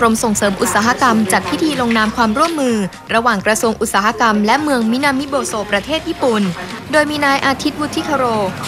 กรมส่งเสริมอุตสาหกรรมจัดพิธีลงนามความร่วมมือ ระหว่างกระทรวงอุตสาหกรรมและเมืองมินามิโบโซประเทศญี่ปุ่น โดยมีนายอาทิตย์วุฒิคโร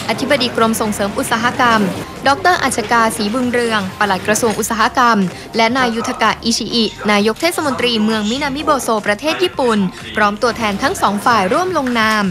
อธิบดีกรมส่งเสริมอุตสาหกรรม ดรอรรชกาศรีบุญเรือง ปลัดกระทรวงอุตสาหกรรม และนายยูทากะอิชิอิ นายกเทศมนตรีเมืองมินามิโบโซประเทศญี่ปุ่น พร้อมตัวแทนทั้งสองฝ่ายร่วมลงนาม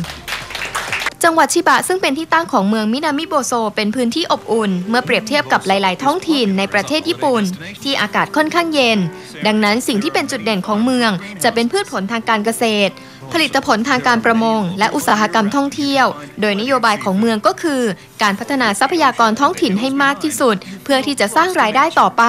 จังหวัดชิบะซึ่งเป็นที่ตั้งของเมืองมินามิโบโซ เป็นพื้นที่อบอุ่น เมื่อเปรียบเทียบกับหลาย ๆ ท้องถิ่นในประเทศญี่ปุ่น ที่อากาศค่อนข้างเย็น ดังนั้นสิ่งที่เป็นจุดเด่นของเมือง จะเป็นพืชผลทางการเกษตร ผลิตผลทางการประมง และอุตสาหกรรมท่องเที่ยว โดยนโยบายของเมืองก็คือ การพัฒนาทรัพยากรท้องถิ่นให้มากที่สุด เพื่อที่จะสร้างรายได้ต่อไป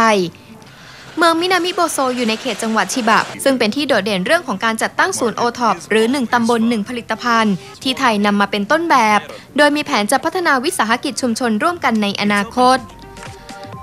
เมืองมินามิโบโซอยู่ในเขตจังหวัดชิบะ ซึ่งเป็นที่โดดเด่นเรื่องของการจัดตั้งศูนย์โอท็อปหรือ 1 ตำบล 1 ผลิตภัณฑ์ ที่ไทยนำมาเป็นต้นแบบ โดยมีแผนจะพัฒนาวิสาหกิจชุมชนร่วมกันในอนาคต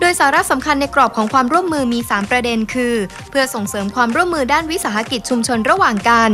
โดยสาระสำคัญในกรอบของความร่วมมือมี 3 ประเด็นคือ เพื่อส่งเสริมความร่วมมือด้านวิสาหกิจชุมชนระหว่างกัน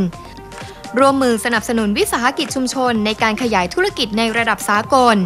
ร่วมมือสนับสนุนวิสาหกิจชุมชน ในการขยายธุรกิจในระดับสากล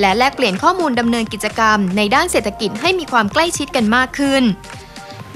และแลกเปลี่ยนข้อมูลดำเนินกิจกรรม ในด้านเศรษฐกิจให้มีความใกล้ชิดกันมากขึ้น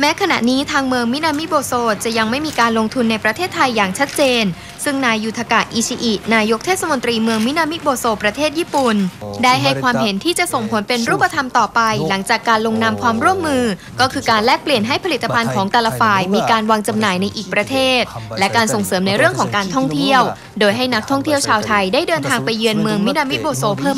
แม้ขณะนี้ทางเมืองมินามิโบโซจะยังไม่มีการลงทุนในประเทศไทยอย่างชัดเจน ซึ่งนายยูทากะอิชิอิ นายกเทศมนตรีเมืองมินามิโบโซประเทศญี่ปุ่น ได้ให้ความเห็นที่จะส่งผลเป็นรูปธรรมต่อไป หลังจากการลงนามความร่วมมือ ก็คือการแลกเปลี่ยนให้ผลิตภัณฑ์ของแต่ละฝ่าย มีการวางจำหน่ายในอีกประเทศ และการส่งเสริมในเรื่องของการท่องเที่ยว โดยให้นักท่องเที่ยวชาวไทยได้เดินทางไปเยือนเมืองมินามิโบโซเพิ่ม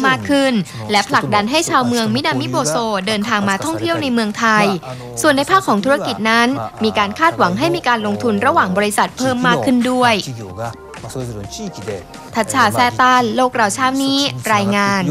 มากขึ้น และผลักดันให้ชาวเมืองมินามิโบโซเดินทางมาท่องเที่ยวในเมืองไทย ส่วนในภาคของธุรกิจนั้น มีการคาดหวังให้มีการลงทุนระหว่างบริษัทเพิ่มมากขึ้นด้วย ทัชชาแซตันโลกเราเช้านี้รายงาน